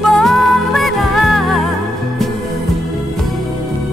volverá.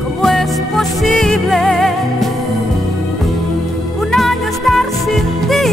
¿Cómo es posible un año estar sin ti?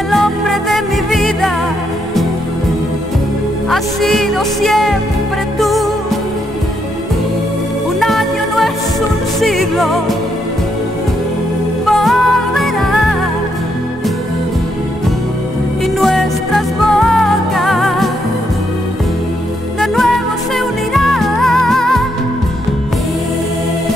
El hombre de mi vida ha sido siempre.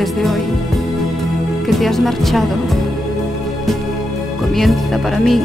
Desde hoy que te has marchado. Comienza para mí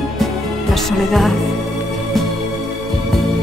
la soledad.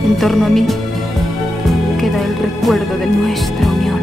En torno a mí queda el recuerdo de nuestra unión.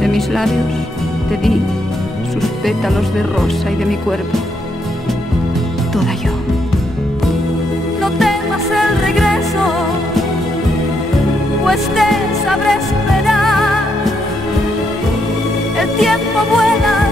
De mis labios te di sus pétalos de rosa y de mi cuerpo, toda yo. No temas el regreso, pues te sabré esperar tiempo vuela,